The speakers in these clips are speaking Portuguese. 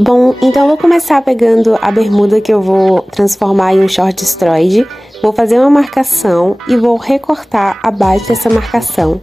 Bom, então eu vou começar pegando a bermuda que eu vou transformar em um short destroyed. Vou fazer uma marcação e vou recortar abaixo dessa marcação,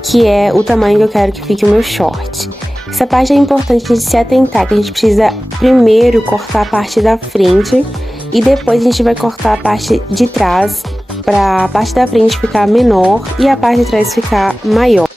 que é o tamanho que eu quero que fique o meu short. Essa parte é importante gente se atentar, que a gente precisa primeiro cortar a parte da frente e depois a gente vai cortar a parte de trás para a parte da frente ficar menor e a parte de trás ficar maior.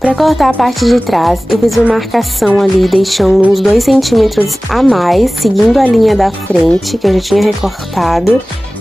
Para cortar a parte de trás, eu fiz uma marcação ali, deixando uns 2 centímetros a mais, seguindo a linha da frente, que eu já tinha recortado.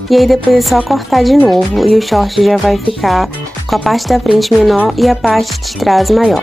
E aí depois é só cortar de novo e o short já vai ficar com a parte da frente menor e a parte de trás maior.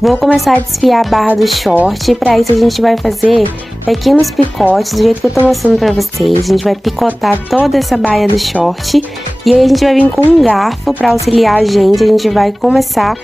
Vou começar a desfiar a barra do short e para isso a gente vai fazer pequenos picotes, do jeito que eu tô mostrando pra vocês. A gente vai picotar toda essa baia do short e aí a gente vai vir com um garfo para auxiliar a gente. A gente vai começar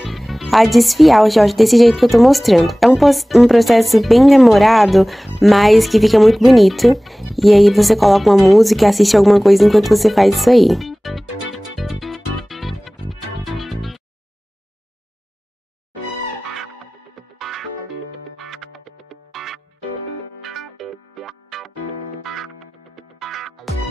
a desfiar o short desse jeito que eu tô mostrando. É um, um processo bem demorado, mas que fica muito bonito. E aí você coloca uma música e assiste alguma coisa enquanto você faz isso aí.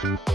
Thank you.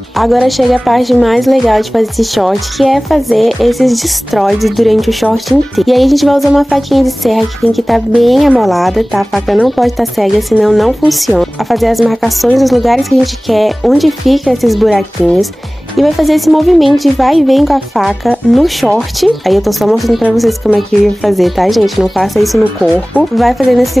Agora chega a parte mais legal de fazer esse short, que é fazer esses destroides durante o short inteiro. E aí a gente vai usar uma faquinha de serra que tem que estar tá bem amolada, tá? A faca não pode estar tá cega, senão não funciona. A fazer as marcações nos lugares que a gente quer, onde fica esses buraquinhos e vai fazer esse movimento de vai e vem com a faca no short. Aí eu tô só mostrando pra vocês como é que eu ia fazer, tá, gente? Não faça isso no corpo. Vai fazendo esse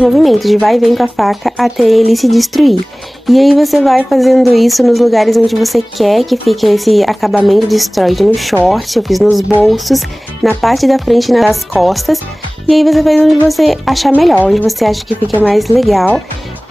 movimento de vai e vem com a faca até ele se destruir. E aí você vai fazendo isso nos lugares onde você quer que fique esse acabamento destroyed no short. Eu fiz nos bolsos, na parte da frente e nas costas. E aí você faz onde você achar melhor, onde você acha que fica mais legal.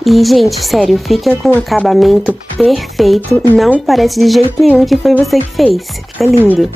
E, gente, sério, fica com um acabamento perfeito, não parece de jeito nenhum que foi você que fez. Fica lindo.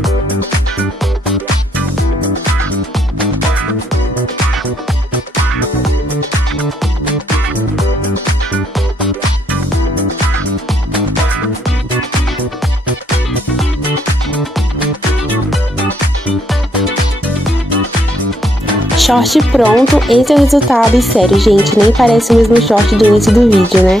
Short pronto, esse é o resultado e sério, gente, nem parece o mesmo short do início do vídeo, né?